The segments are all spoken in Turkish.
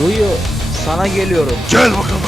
Ruyu sana geliyorum. Gel bakalım.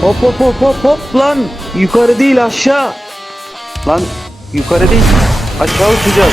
Hop hop hop hop hop lan. Yukarı değil aşağı. Lan yukarı değil. Aşağı uçacağız.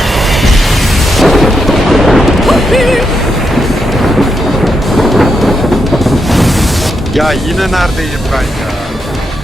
Ya yine neredeyim ben ya?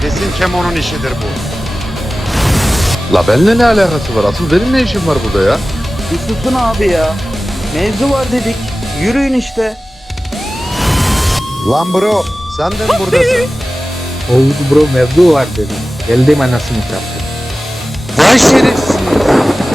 Kesin Kemo'nun işidir bu. La benimle ne alakası var? Asıl benim ne işim var burada ya? Bir susun abi ya. Mevzu var dedik. Yürüyün işte. Lan bro sen de mi buradasın? Oldu bro mevzu var dedim. Geldim anasını çarptı. Vay şerefsiz.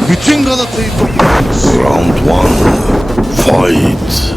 Bütün Galata'yı toplamış. Round one. Fight.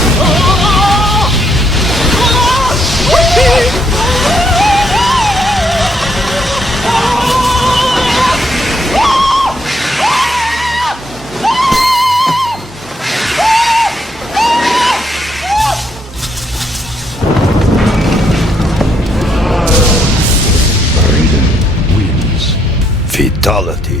Fatality.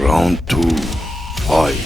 Round two. Fight.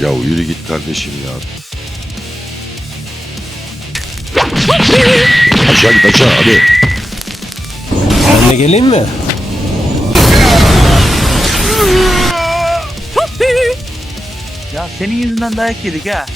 Ya yürü git kardeşim ya. Aşağı git aşağı hadi. Ben de geleyim mi? Ya senin yüzünden dayak yedik ha.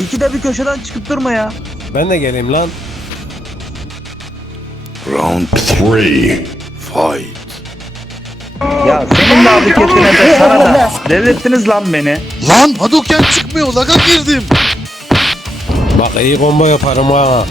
İkide bir köşeden çıkıp durma ya. Ben de geleyim lan. Round three. Fight. Ya senin de hareketine de sana da. Devlettiniz lan beni. Lan Hadouken çıkmıyor. Laga girdim. Bak iyi combo yaparım ha.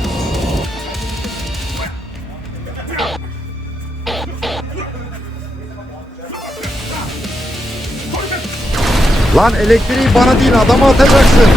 Lan elektriği bana değil adama atacaksın.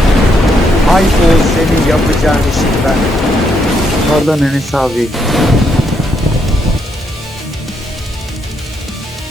Ay o senin yapacağın işin ben. Pardon Enes abi.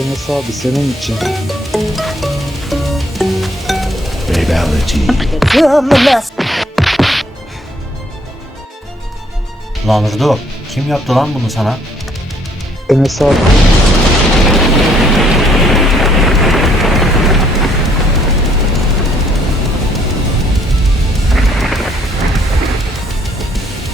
Enes abi senin için. Lan Rıdo kim yaptı lan bunu sana? Enes abi.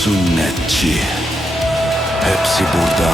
Sünnetçi. Hepsi burada.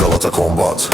Galata Combat.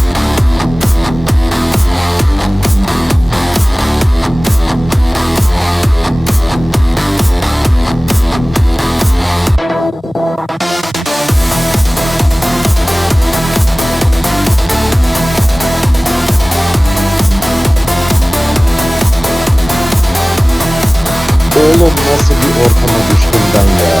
nasıl bir ortama düştüm ben ya.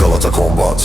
Galata Combat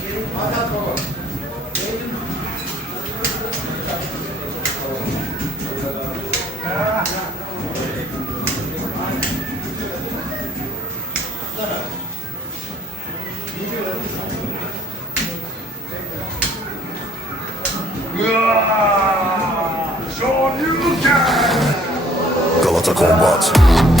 à en.